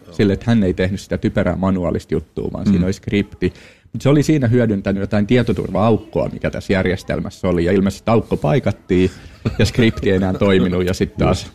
sille, että hän ei tehnyt sitä typerää manuaalista juttua, vaan mm. siinä oli skripti. Mutta se oli siinä hyödyntänyt jotain tietoturva-aukkoa, mikä tässä järjestelmässä oli, ja ilmeisesti aukko paikattiin, ja skripti ei enää toiminut, ja sitten taas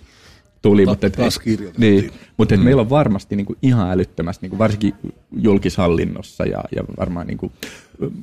tuli. Ta- mutta et, taas niin, mutta et meillä on varmasti niinku ihan älyttömästi, niinku varsinkin julkishallinnossa ja, ja varmaan niinku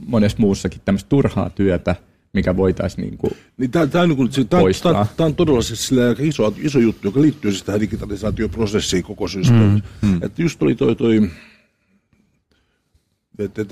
monessa muussakin tämmöistä turhaa työtä, mikä voitaisiin niinku, Niin tämä, tämä, niin kuin- se- tämä, Poistaa. tämä, tämä on todella siis sillä aika iso, iso juttu, joka liittyy siis tähän digitalisaatioprosessiin koko systeemissä. Mm, mm. Että just oli toi, toi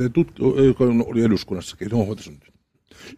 tutk- joka oli eduskunnassakin, no, on nyt.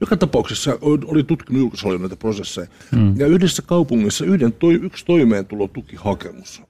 Joka tapauksessa oli tutkinut julkishallinnon näitä prosesseja. Mm. Ja yhdessä kaupungissa yhden toi, yksi toimeentulotukihakemus.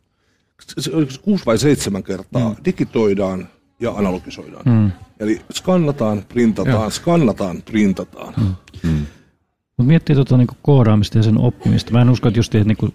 Se, se kuusi vai seitsemän kertaa mm. digitoidaan ja analogisoidaan. Mm. Eli skannataan, printataan, ja. skannataan, printataan. Mm. Mutta miettii tuota niinku koodaamista ja sen oppimista. Mä en usko, että, just, että, niinku,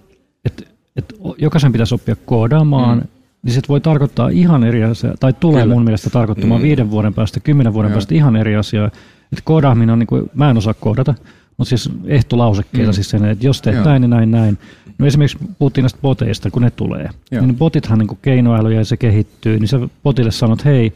että, että jokaisen pitäisi oppia koodaamaan, mm. niin se voi tarkoittaa ihan eri asiaa, tai tulee Kyllä. mun mielestä tarkoittamaan mm. viiden vuoden päästä, kymmenen vuoden Joo. päästä ihan eri asiaa. Että koodaaminen on, niinku, mä en osaa koodata, mutta siis ehtolausekkeita, mm. siis sen, että jos teet Joo. näin, niin näin, näin. No esimerkiksi puhuttiin näistä boteista, kun ne tulee. Joo. Niin botithan niin keinoälyjä ja se kehittyy, niin sä botille sanot, hei,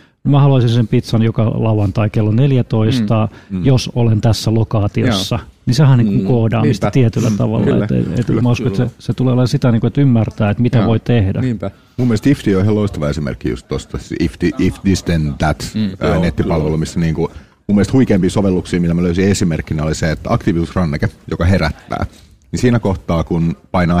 mä haluaisin sen pizzan joka lauantai kello 14, mm. jos olen tässä lokaatiossa. Joo. Niin sehän niin koodaamista Niinpä. tietyllä tavalla. Kyllä. Et, et, Kyllä. mä uskon, että se, se tulee olemaan sitä, niin kuin, että ymmärtää, että mitä Joo. voi tehdä. Niinpä. Mun mielestä Ifti on ihan loistava esimerkki just tosta, se if, the, if this then that mm, ää, nettipalvelu, missä niinku, mun mielestä huikeampia sovelluksia, millä mä löysin esimerkkinä, oli se, että aktiivisuusranneke, joka herättää, niin siinä kohtaa, kun painaa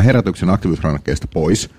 herätyksen aktiivisuusrannekkeesta pois,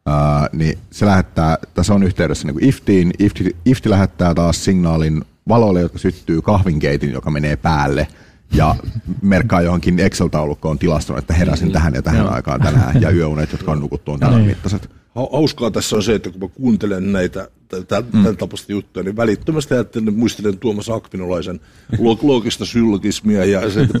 ää, niin se lähettää, tässä on yhteydessä niin Iftiin, Ifti, Ifti lähettää taas signaalin valoille, jotka syttyy kahvinkeitin, joka menee päälle, ja merkkaa johonkin Excel-taulukkoon tilaston, että heräsin tähän ja tähän aikaan tänään, ja yöunet, jotka on nukuttu, on tämän mittaiset. Ha- Hauskaa tässä on se, että kun mä kuuntelen näitä tämän, Mm. tapaista juttuja, niin välittömästi ajattelen, muistelen Tuomas Akvinolaisen log- loogista syllogismia ja se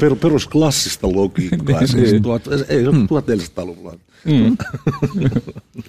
per, perusklassista logiikkaa. siis tuhat, ei se Mm. ole 1400-luvulla.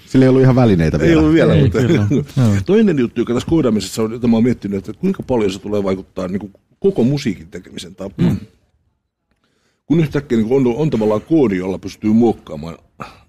Sillä ei ollut ihan välineitä vielä. Ei ollut vielä, Ei, mutta kyllä. Toinen juttu, joka tässä koodaamisessa on, jota mä oon miettinyt, että kuinka paljon se tulee vaikuttaa niin kuin koko musiikin tekemisen tapaan. Mm. Kun yhtäkkiä niin on, on tavallaan koodi, jolla pystyy muokkaamaan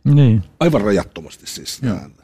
Niin. aivan rajattomasti siis ääntä.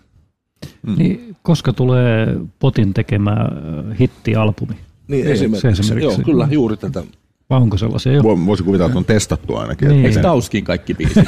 Mm. niin. Koska tulee Potin tekemä äh, hittialbumi? Niin, se esimerkiksi. esimerkiksi. Joo, kyllä, juuri tätä. Vai onko sellaisia jo? Vo- Voisi kuvitella, että on testattu ainakin. Niin. Eikö Tauskin kaikki biisit?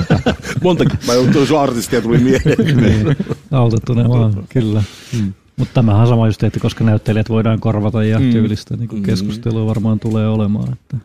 Montakin päivää sun artistia tuli mieleen. niin. Autettu ne vaan, kyllä. Mm. Mutta tämähän on sama just, että koska näyttelijät voidaan korvata ja mm. tyylistä niin kuin keskustelua varmaan tulee olemaan. Että.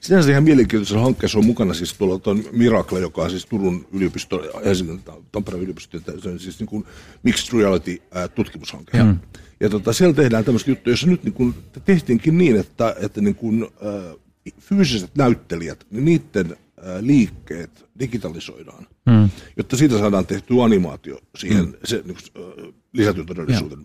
Sinänsä ihan mielenkiintoisessa hankkeessa on mukana siis tuolla tuon Miracle, joka on siis Turun yliopisto, Helsingin, Tampereen yliopisto, että se on siis niin kuin mixed reality tutkimushanke. Ja, ja tota, siellä tehdään tämmöistä juttuja, jossa nyt niin kuin, tehtiinkin niin, että, että niin kuin, ää, fyysiset näyttelijät, niin niiden liikkeet digitalisoidaan, Mm. jotta siitä saadaan tehtyä animaatio siihen mm. se, niin kuin, ää, lisätyötodellisuuden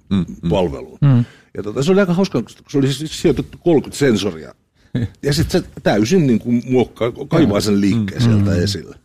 mm. palveluun. Mm. Ja tota, se oli aika hauska, kun se oli siis sijoitettu 30 sensoria. Ja sitten se täysin niin kuin muokkaa, kaivaa sen liikkeen sieltä esille.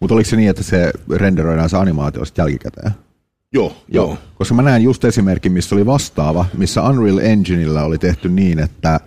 Mutta oliko se niin, että se renderoidaan se animaatio sitten jälkikäteen? Joo, joo. Koska mä näen just esimerkin, missä oli vastaava, missä Unreal Engineillä oli tehty niin, että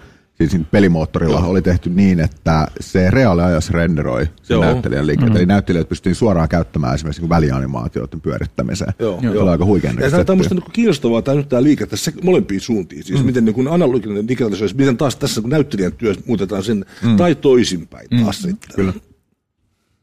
siinä pelimoottorilla Joo. oli tehty niin, että se reaaliajassa renderoi sen Joo. näyttelijän liikkeet. Eli näyttelijät pystyivät suoraan käyttämään esimerkiksi niin välianimaatioiden pyörittämiseen. Joo, Se joo. oli aika huikean Ja tämä on tämmöistä niin kiinnostavaa tämä nyt tämä liike tässä molempiin suuntiin. Siis mm. miten niin analoginen digitalisoisi, miten taas tässä kun näyttelijän työ muutetaan sen, mm. tai toisinpäin taas mm. sitten. Kyllä.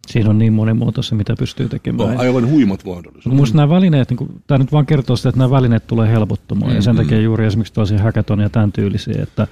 Siinä on niin monimuotoista, mitä pystyy tekemään. On aivan huimat mahdollisuudet. Minusta nämä välineet, niin tämä nyt vaan kertoo sitä, että nämä välineet tulee helpottumaan. Mm, ja sen takia juuri esimerkiksi tosi hackathon ja tämän tyylisiä, että,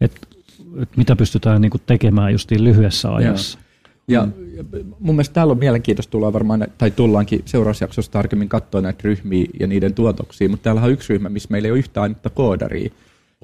että, että mitä pystytään niin kuin tekemään justiin lyhyessä ajassa. Ja ja mun mielestä täällä on mielenkiintoista tulla varmaan, tai tullaankin seurausjaksossa tarkemmin katsoa näitä ryhmiä ja niiden tuotoksia, mutta täällä on yksi ryhmä, missä meillä ei ole yhtään ainutta koodaria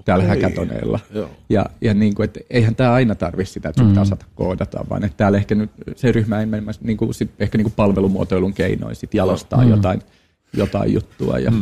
täällä Okei. häkätoneilla. Joo. Ja, ja niin kuin, että eihän tämä aina tarvitse sitä, että sun pitää osata koodata, vaan että täällä ehkä nyt se ryhmä enemmän niin kuin, sit, ehkä niin kuin palvelumuotoilun keinoin sit jalostaa jotain, jotain juttua. Ja,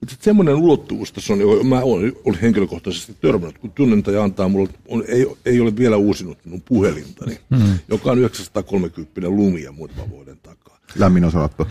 Mutta sitten semmoinen ulottuvuus tässä on, johon mä olen, olen henkilökohtaisesti törmännyt, kun työnantaja antaa mulle, on, ei, ei ole vielä uusinut minun puhelintani, mm. joka on 930 lumia muutaman vuoden takaa. Lämmin osalattu.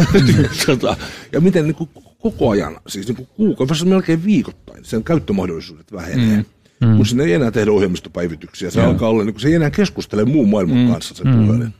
tota, ja miten niin kuin koko ajan, siis niin kuin kuukausi, melkein viikoittain, sen käyttömahdollisuudet vähenee. Mm. Mm. Kun sinne ei enää tehdä ohjelmistopäivityksiä, se alkaa olla, niin kuin, se ei enää keskustele muun maailman mm. kanssa se puhelin.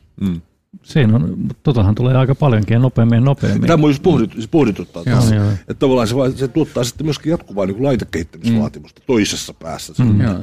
Siinä on, mutta totahan tulee aika paljonkin ja nopeammin ja nopeammin. Tämä on just pohdit, se pohdituttaa Joo, taas. joo. Että tavallaan se, se tuottaa sitten myöskin jatkuvaa niin laitekehittämisvaatimusta toisessa päässä. Mm. Joo.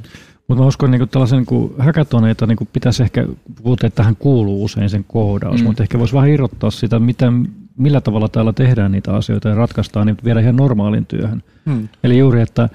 Mutta mä uskon, että niinku tällaisen niinku hackathoneita niinku pitäisi ehkä, puhutaan, että tähän kuuluu usein sen koodaus, mm. mutta ehkä voisi vähän irrottaa sitä, miten, millä tavalla täällä tehdään niitä asioita ja ratkaistaan niitä vielä ihan normaalin työhön. Mm. Eli juuri, että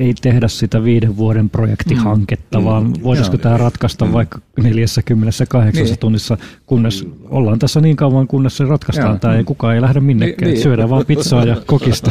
ei tehdä sitä viiden vuoden projektihanketta, mm. vaan voitaisiko tämä ratkaista mm. vaikka 48 Niin. tunnissa, kunnes ollaan tässä niin kauan, kunnes se ratkaistaan tämä ja kukaan ei lähde minnekään. Niin, niin. Syödään vaan pizzaa ja kokista.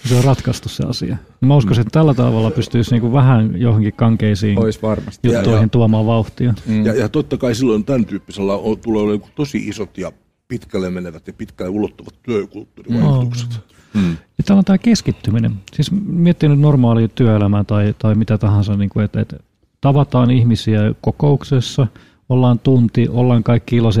se on ratkaistu se asia. Mä uskoisin, että tällä tavalla pystyisi niinku vähän johonkin kankeisiin Ois varmasti. juttuihin Ja- ja- tuomaan vauhtia. Mm. Ja, ja totta kai silloin tämän tyyppisellä on, tulee olemaan tosi isot ja pitkälle menevät ja pitkälle ulottuvat työkulttuurivaikutukset. Mm. Ja täällä on tämä keskittyminen. Siis miettii nyt normaalia työelämää tai, tai mitä tahansa, niin kuin, että, että tavataan ihmisiä kokouksessa, ollaan tunti, ollaan kaikki iloiset,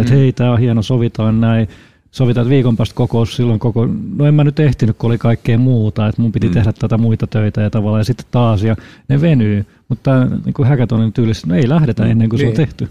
että hei, tämä on hieno, sovitaan näin. Sovitaan, että viikon päästä kokous, silloin koko, no en mä nyt ehtinyt, kun oli kaikkea muuta, että mun piti mm. tehdä tätä muita töitä ja tavallaan, ja sitten taas, ja ne venyy. Mutta tämä niin kuin hackathonin tyylissä, no ei lähdetä ennen kuin se on Niin. tehty.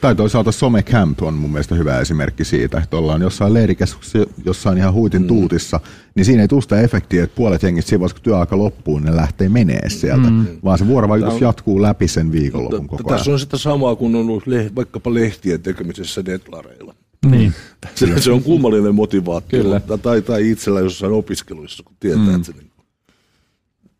Tai toisaalta Somecamp on mun mielestä hyvä esimerkki siitä, että ollaan jossain leirikeskuksessa, jossain ihan huitin mm. tuutissa, niin siinä ei tule sitä efektiä, että puolet hengistä siinä vaiheessa, kun työaika loppuu, ne lähtee menee sieltä, mm. vaan se vuorovaikutus on- jatkuu läpi sen viikonlopun koko ajan. Tässä on sitä samaa kuin on ollut le- vaikkapa lehtien tekemisessä deadlareilla. Niin. Se, se on kummallinen motivaatio. Kyllä. Tai, tai itsellä jossain opiskeluissa, kun tietää, mm. että se niin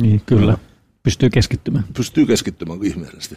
Niin, kyllä. Pystyy keskittymään. pystyy keskittymään ihmeellisesti.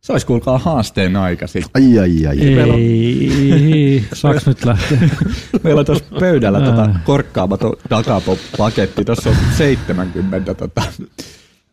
Se olisi kuulkaa haasteen aika sitten. Ai, ai, ai. Meillä on- Ei, saaks nyt lähteä? Meillä on tuossa pöydällä tota korkkaamaton takapopaketti. Tuossa on 70 tota,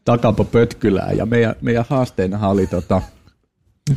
takapopötkylää ja meidän, meidän haasteenahan oli tota,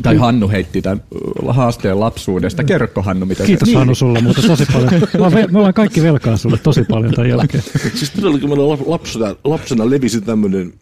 tai Hannu heitti tämän haasteen lapsuudesta. Kerrokko Hannu, mitä Kiitos se... Hannu sulle, mutta tosi paljon. Me ollaan kaikki velkaa sulle tosi paljon tämän jälkeen. Siis todellakin meillä lap- lapsena, lapsena levisi tämmöinen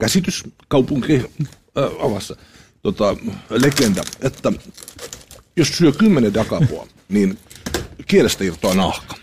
käsitys kaupunki äh, avassa, tota, legenda, että jos syö kymmenen dakapua, niin kielestä irtoaa nahka.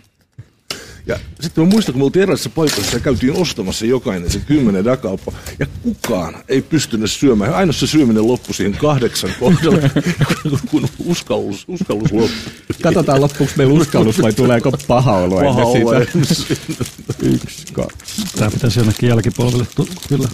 Ja sitten mä muistan, kun me oltiin erilaisissa paikoissa ja käytiin ostamassa jokainen se kymmenen dakapua, ja kukaan ei pystynyt syömään. Aina se syöminen loppui siihen kahdeksan kohdalla, kun- uskallus, uskallus loppui. Katsotaan loppuksi meillä uskallus vai tuleeko paha olo Paha ennen ennen Yksi, kaksi. Tää pitäisi jonnekin jälkipolvelle kyllä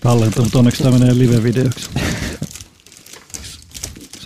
tallentaa, mutta onneksi tämä menee live-videoksi.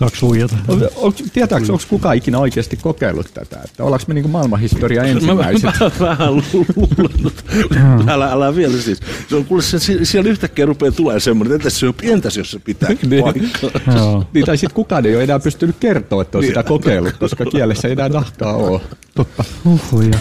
Saaks huijata? On, on, tietääkö, onko kukaan ikinä oikeasti kokeillut tätä? Että ollaanko me niin maailmanhistoria Mä, mä, ensimmäiset? mä vähän luulen, älä, älä vielä siis. Se on, kuule, se, siellä yhtäkkiä rupeaa tulee semmoinen, että se, entäs jos se pitää Niin. paikkaa. Niin, tai sitten kukaan ei ole enää pystynyt kertoa, että on sitä kokeillut, koska kielessä ei enää nahkaa ole. Totta. Huhhuja.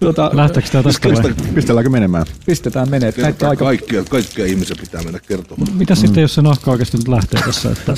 Tota, Lähteekö tää tästä vai? Pistelläänkö menemään? pistetään menee. Näitä on aika... Kaikkia, kaikkia ihmisiä pitää mennä kertomaan. Mitä sitten, jos se nahka oikeasti nyt lähtee tässä? Että,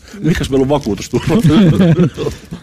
Mikäs meillä on vakuutusturva?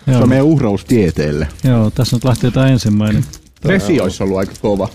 Se on meidän uhraus tieteelle. joo, tässä nyt lähtee tämä ensimmäinen. Refi olisi ollut aika kova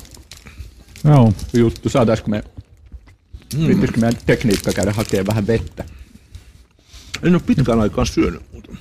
Joo, juttu. Saataisiko me... Mm. Riittisikö meidän tekniikka käydä hakemaan vähän vettä? en ole pitkään aikaan syönyt. Mutta.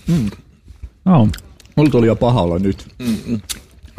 joo. Mulla tuli jo paha olla nyt.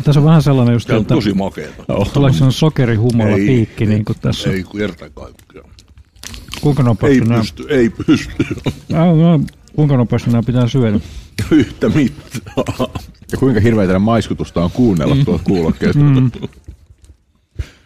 Tässä on vähän sellainen just, Tämä on että tosi makeeta. tuleeko se sokerihumolla piikki niin kuin tässä? Ei kerta kaikkiaan. Kuinka Ei nopeasti nämä, pysty, ei pysty. Ää, no, kuinka nopeasti nämä pitää syödä? Yhtä mittaa. Ja kuinka hirveä teidän maiskutusta on kuunnella tuolta kuulokkeesta.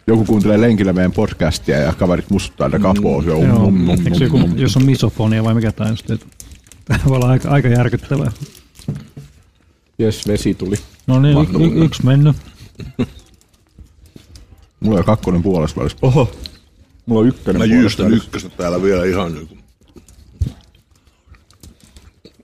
Joku kuuntelee lenkillä meidän podcastia ja kaverit mustuttaa näitä kapoa. Mm. Joo, eikö se joku, jos on misofonia vai mikä tämä just, että tämä voi olla aika, aika järkyttävää. Jes, vesi tuli. No niin, y- y- yksi mennyt. Mulla on kakkonen puolessa välissä. Oho. Mulla on ykkönen Mä jyystän ykköstä täällä vielä ihan niin kuin.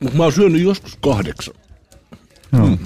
Mut mä oon syönyt joskus kahdeksan. Joo.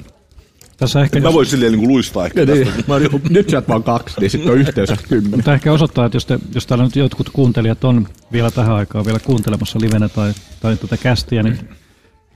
Tässä ehkä, Mä jos, voin silleen niin kuin luistaa ehkä Niin. tästä. Mä oon jo- Nyt sä oot vaan kaksi, niin sitten on yhteensä kymmenen. mutta ehkä osoittaa, että jos, te, jos täällä nyt jotkut kuuntelijat on vielä tähän aikaan vielä kuuntelemassa livenä tai, tai tätä kästiä, niin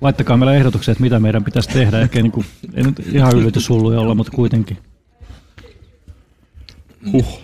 laittakaa meille ehdotuksia, että mitä meidän pitäisi tehdä. Ehkä niin kuin, ei nyt ihan yllätyshulluja olla, mutta kuitenkin. Huh.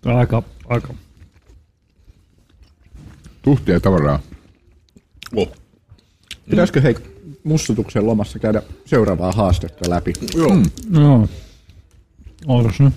Tämä on Aika, aika. Tuhtia tavaraa. Oh. Pitäisikö hei mussutuksen lomassa käydä seuraavaa haastetta läpi? Joo. Mm. Joo. Ootas nyt.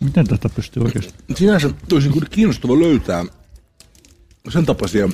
Miten tätä pystyy oikeasti? Sinänsä olisi niin kiinnostava löytää sen tapaisia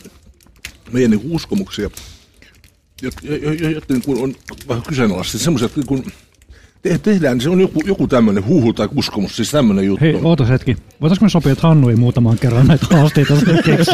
meidän niin kuin uskomuksia, jotka, jo- jo- jotka niin kuin on vähän kyseenalaisia. Semmoisia, että kun te- tehdään, se on joku, joku tämmöinen huhu tai uskomus, siis tämmöinen juttu. Hei, ootas hetki. Voitaisko me sopia, että Hannu ei muutaman kerran näitä haasteita keksi?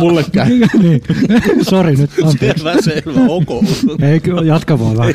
Mulle käy. niin. Sori nyt, anteeksi. Selvä, selvä, ok. Ei, kyllä, jatka vaan vähän.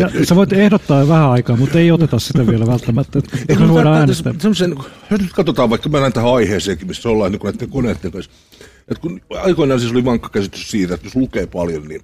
Ja, sä voit ehdottaa vähän aikaa, mutta ei oteta sitä vielä välttämättä. Eikö me voidaan äänestää? Semmoisen, jos nyt katsotaan vaikka mennään tähän aiheeseenkin, missä ollaan niin näiden koneiden kanssa. Että kun aikoinaan siis oli vankka käsitys siitä, että jos lukee paljon, niin,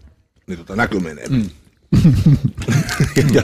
niin tota näkö menee. Mm. Ja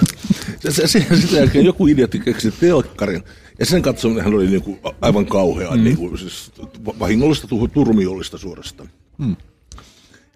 se, se, se, sen jälkeen joku idiotti keksi telkkarin, ja sen katsominenhan oli niin kuin aivan kauheaa, mm. niin kuin, siis vahingollista, tu- turmiollista suorastaan. Mm.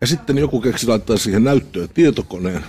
Ja sitten joku keksi laittaa siihen näyttöön tietokoneen,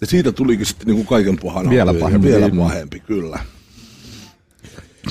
ja siitä tulikin sitten niin kuin kaiken pahan Vielä pahempi. Vielä pahempi, kyllä.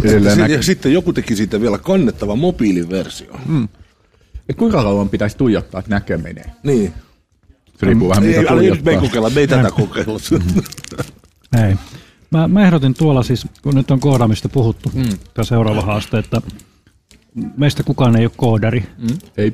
Ja, ja sitten joku teki siitä vielä kannettava mobiiliversio. Mm. Et kuinka kauan pitäisi tuijottaa, että näkö menee? Niin. Riippuu vähän Ei, mitä älä nyt me ei tuijottaa. kokeilla, me ei tätä kokeilla. Ei. Mä, mä ehdotin tuolla siis, kun nyt on koodaamista puhuttu, mm. tämä seuraava haaste, että meistä kukaan ei ole koodari Mm. Ei.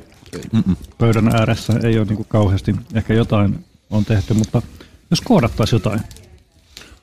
pöydän ääressä, ei ole niin kuin kauheasti, ehkä jotain on tehty, mutta jos koodattaisiin jotain.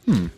Mm.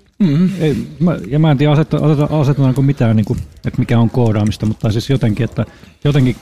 Ei, mä, ja mä en tiedä aseta, aseta, asetetaanko mitään, niin kuin, että mikä on koodaamista, mutta siis jotenkin, että jotenkin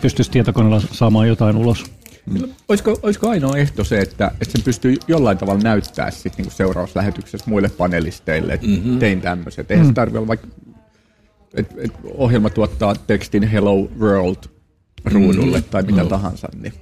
pystyisi tietokoneella saamaan jotain ulos. Olisiko, olisiko ainoa ehto se, että, että sen pystyy jollain tavalla näyttää sit niinku seurauslähetyksessä muille panelisteille, että mm-hmm. tein tämmöiset. Eihän mm. se tarvitse olla vaikka, että et ohjelma tuottaa tekstin Hello World ruudulle mm-hmm. tai mitä no. tahansa. Niin.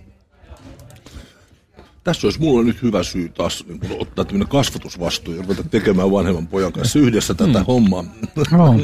Tässä olisi mulla nyt hyvä syy taas niin kun ottaa tämmöinen kasvatusvastuu ja ruveta tekemään vanhemman pojan kanssa yhdessä tätä mm. hommaa. No.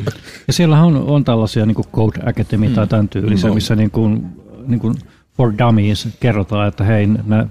Ja siellä on, on tällaisia niin kuin Code Academy tai tämän tyylisiä, No. missä niin kuin, niin kuin for dummies kerrotaan, että hei,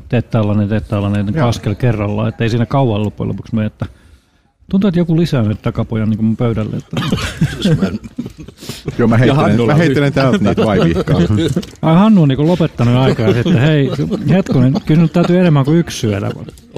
teet tällainen, teet tällainen, niin askel kerrallaan, että ei siinä kauan loppujen lopuksi mene, että tuntuu, että joku lisää nyt takapojan niin mun pöydälle. Että, Siis Joo, mä heittelen, mä heittelen täältä niitä vaivihkaa. ai Hannu on niin lopettanut aikaa sitten, hei, hetkonen, kyllä nyt täytyy enemmän kuin yksi syödä.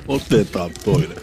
Otetaan toinen.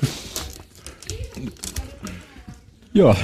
Joo.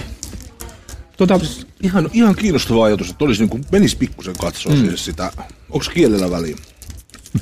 Tota, Ihan, ihan kiinnostava ajatus, että olisi niin kuin, menisi pikkusen katsoa mm. siis sitä. Onko kielellä väliä?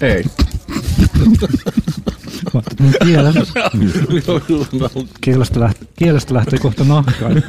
ei. Kielestä, kielestä, lähtee, kielestä lähtee kohta nahkaan.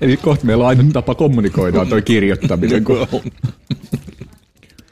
Eli kohta meillä on ainut tapa kommunikoida on toi kirjoittaminen. Kun...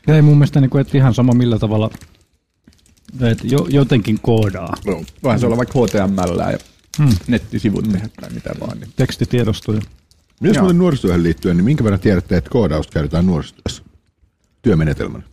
Ei mun mielestä, niin kuin, että ihan sama millä tavalla, että jo, jotenkin koodaa. no. Vähän se olla vaikka HTML ja hmm. nettisivut tehdä tai mitä vaan. Niin. Tekstitiedostoja. Myös Joo. muuten nuorisotyöhön liittyen, niin minkä verran tiedätte, että koodausta käytetään nuorisotyössä työmenetelmänä?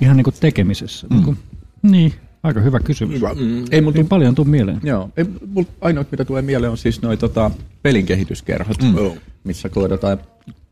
Ihan niin kuin tekemisessä. Mm. Niin, kuin, niin, aika hyvä kysymys. Hyvä. Mm. Ei, mutta Ei paljon tuu mieleen. Joo, ei, mul, ainoa mitä tulee mieleen on siis noi tota, pelin kehityskerhot, mm. Joo. missä koodataan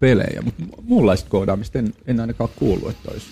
pelejä, mutta muunlaista koodaamista en, en ainakaan kuullut, että olisi.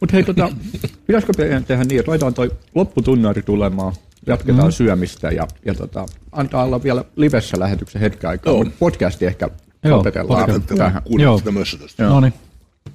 Mutta hei, tota, pitäisikö tehdä niin, että laitetaan toi lopputunnari tulemaan, jatketaan mm. syömistä ja, ja tota, antaa olla vielä livessä lähetyksen hetken aikaa, Joo. mutta podcasti ehkä Joo, lopetellaan podcast. tähän. Joo. sitä mössötöstä. No niin.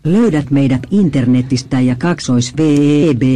Löydät meidät internetistä ja kaksois VEB 2.0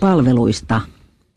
palveluista.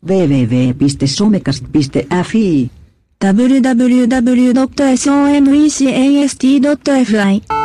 www.somekast.fi www.somecast.fi